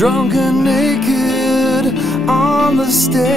drunk and naked on the stairs.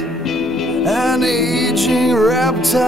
An aging reptile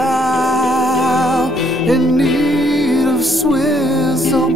in need of Swiss au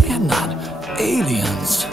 They're not aliens.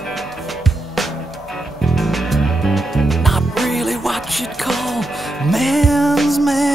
Not really what you'd call man's man.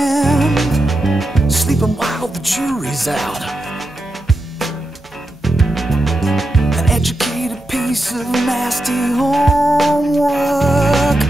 Sleeping while the jury's out. An educated piece of nasty homework.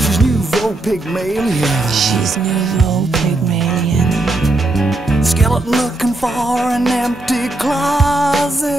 She's nouveau Pygmalion. She's nouveau Pygmalion. Skeleton looking for an empty closet.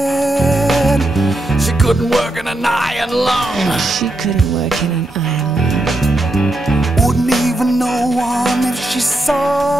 She couldn't work in an iron lung. She couldn't work in an iron lung. Wouldn't even know one if she saw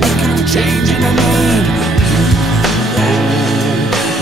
thinking of changing her name?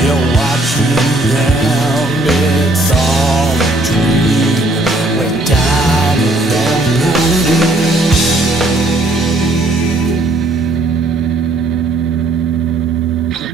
You're watching them, it's all a dream. We're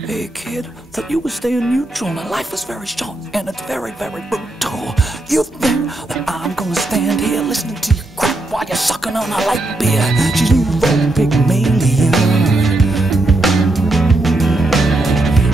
Hey kid, thought you were staying neutral and life is very short and it's very, very brutal. You think that I'm gonna stand here listening to you crap while you're sucking on a light beer? She's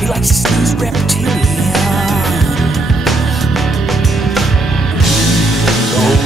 He likes to sneeze reptilian. Oh,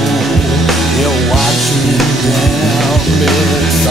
you're watching them, it's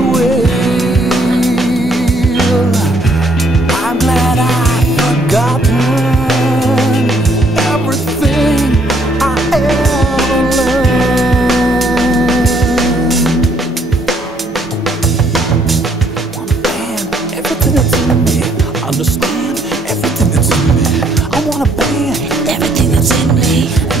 wanna ban everything that's in me.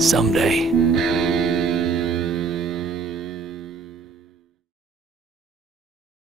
Someday.